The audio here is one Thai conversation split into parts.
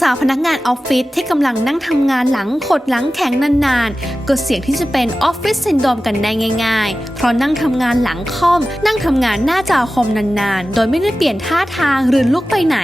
สาวพนักงานออฟฟิศที่กำลังนั่งทำงานหลังขดหลังแข็งนานๆ ก็เสี่ยงที่จะเป็นออฟฟิศซินโดรมกันได้ง่าย ๆ เพราะนั่งทำงานหลังคอม นั่งทำงานหน้าจอคอมนานๆ โดยไม่ได้เปลี่ยนท่าทางหรือลุกไปไหน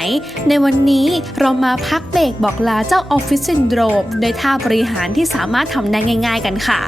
ในวันนี้เรามาพักเบรกบอกลาเจ้าออฟฟิศซินโดรมโดยท่าบริหารที่สามารถทำได้ง่าย ๆ กันค่ะ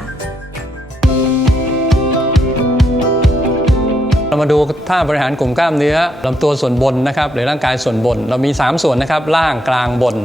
มาดูท่าบริหารกลุ่มกล้ามเนื้อลำตัวส่วนบนนะครับหรือร่างกายส่วนบน เรามี 3 ส่วนนะครับล่างกลางบน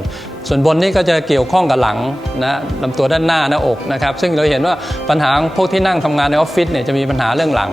ส่วนบนนี่ก็จะเกี่ยวข้องกับหลังนะลำตัวด้านหน้าหน้าอกนะครับซึ่งเราเห็นว่าปัญหาพวกที่นั่งทำงานในออฟฟิศเนี่ยจะมีปัญหาเรื่องหลัง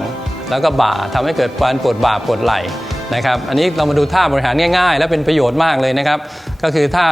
แล้วก็บ่าทำให้เกิดการปวดบ่าปวดไหล่นะครับอันนี้เรามาดูท่าบริหารง่ายๆ และเป็นประโยชน์มากเลยนะครับ ก็คือท่า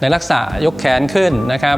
ในลักษณะยกแขนขึ้นนะครับ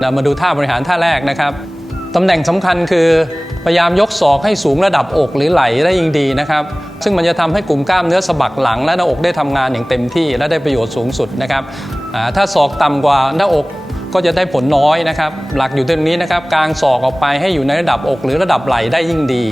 เรามาดูท่าบริหารท่าแรกนะครับตำแหน่งสำคัญคือ พยายามยกศอกให้สูงระดับอกหรือไหลได้ยิ่งดีนะครับ ซึ่งมันจะทำให้กลุ่มกล้ามเนื้อสะบักหลัง และหน้าอกได้ทำงานอย่างเต็มที่และได้ประโยชน์สูงสุดนะครับถ้าศอกต่ำกว่าหน้าอกก็จะได้ผลน้อยนะครับ หลักอยู่ตรงนี้นะครับกางศอกออกไปให้อยู่ในระดับอกหรือระดับไหลได้ยิ่งดี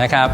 นะครับ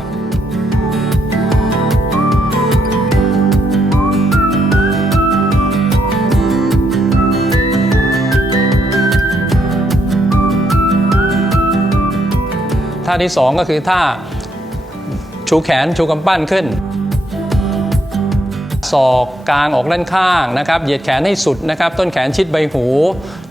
ท่าที่ 2 ก็คือท่าชูแขนชูกำปั้นขึ้นศอกกลางออกด้านข้างนะครับเหยียดแขนให้สุดนะครับ ต้นแขนชิดใบหู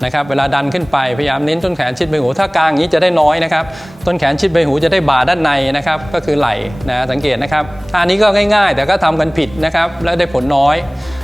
นะครับ เวลาดันขึ้นไปพยายามเน้นต้นแขนชิดใบหู ถ้ากลางอย่างนี้จะได้น้อยนะครับ ต้นแขนชิดใบหูจะได้บ่าด้านในนะครับ ก็คือไหล่นะสังเกตนะครับท่านี้ก็ง่ายๆ แต่ก็ทำกันผิดนะครับ และได้ผลน้อย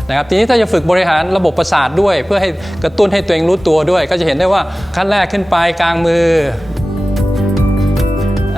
นะครับ ทีนี้ถ้าจะฝึกบริหารระบบประสาทด้วย เพื่อให้กระตุ้นให้ตัวเองรู้ตัวด้วย ก็จะเห็นได้ว่าขั้นแรกขึ้นไปกลางมือ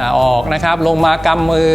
อ่าออกนะครับ ลงมากำมือ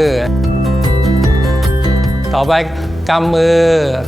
ต่อไปกำมือ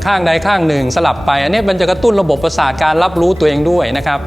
ข้างใดข้างหนึ่งสลับไป อันนี้มันจะกระตุ้นระบบประสาทการรับรู้ตัวเองด้วยนะครับ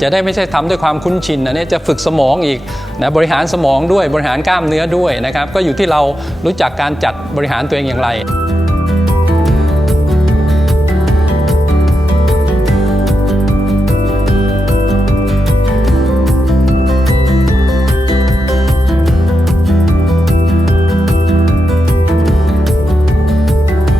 จะได้ไม่ใช่ทำด้วยความคุ้นชินอันนี้จะฝึกสมองอีกนะบริหารสมองด้วยบริหารกล้ามเนื้อด้วยนะครับ ก็อยู่ที่เรารู้จักการจัดบริหารตัวเองอย่างไร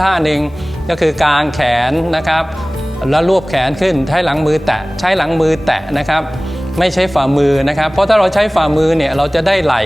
ท่าหนึ่งก็คือกางแขนนะครับ แล้วรวบแขนขึ้นใช้หลังมือแตะใช้หลังมือแตะนะครับ ไม่ใช้ฝ่ามือนะครับ เพราะถ้าเราใช้ฝ่ามือเนี่ยเราจะได้ไหล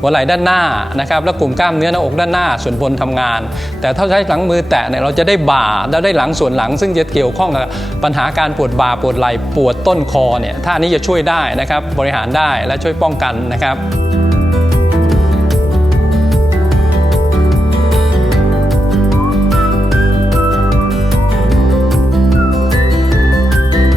หัวไหล่ด้านหน้านะครับ แล้วกลุ่มกล้ามเนื้อหน้าอกด้านหน้าส่วนบนทำงาน แต่ถ้าใช้หลังมือแตะเนี่ยเราจะได้บ่าแล้วได้หลังส่วนหลัง ซึ่งจะเกี่ยวข้องกับปัญหาการปวดบ่าปวดไหล่ปวดต้นคอเนี่ยท่านี้จะช่วยได้นะครับบริหารได้และช่วยป้องกันนะครับ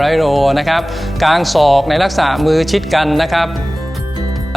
ไรโรนะครับกางศอกในลักษณะมือชิดกันนะครับ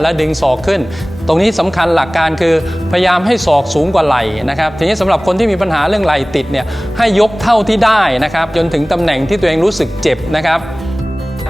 แล้วดึงศอกขึ้น ตรงนี้สำคัญหลักการคือพยายามให้ศอกสูงกว่าไหล่นะครับ ทีนี้สำหรับคนที่มีปัญหาเรื่องไหล่ติดเนี่ยให้ยกเท่าที่ได้นะครับ จนถึงตำแหน่งที่ตัวเองรู้สึกเจ็บนะครับ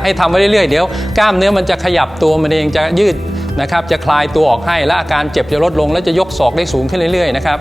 ให้ทำไปเรื่อยๆเดี๋ยวกล้ามเนื้อมันจะขยับตัวมันเองจะยืดนะครับ จะคลายตัวออกให้และอาการเจ็บจะลดลง และจะยกศอกได้สูงขึ้นเรื่อยๆนะครับ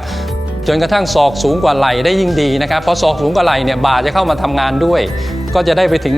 จนกระทั่งศอกสูงกว่าไหล่ได้ยิ่งดีนะครับเพราะศอกสูงกว่าไหล่เนี่ยบ่าจะเข้ามาทำงานด้วย ก็จะได้ไปถึง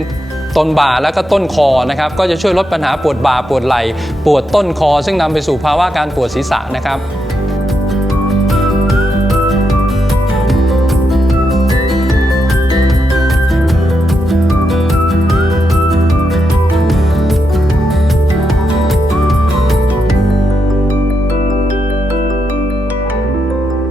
ต้นบ่าแล้วก็ต้นคอนะครับก็จะช่วยลดปัญหาปวดบ่าปวดไหล่ปวดต้นคอ ซึ่งนำไปสู่ภาวะการปวดศีรษะนะครับ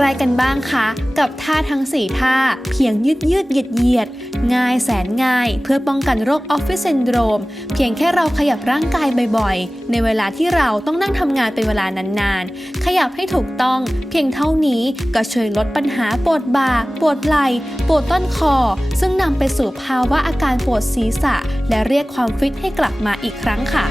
ไรกันบ้างคะ กับท่าทั้ง 4 ท่า เพียงยืดยืดเหยียดเหยียดง่ายแสนง่าย เพื่อป้องกันโรคออฟฟิศซินโดรม เพียงแค่เราขยับร่างกายบ่อยๆ ในเวลาที่เราต้องนั่งทำงานเป็นเวลานานๆ ขยับให้ถูกต้อง เพียงเท่านี้ก็ช่วยลดปัญหาปวดบ่า ปวดไหล่ปวดต้นคอ ซึ่งนำไปสู่ภาวะอาการปวดศีรษะ และเรียกความฟิตให้กลับมาอีกครั้งค่ะ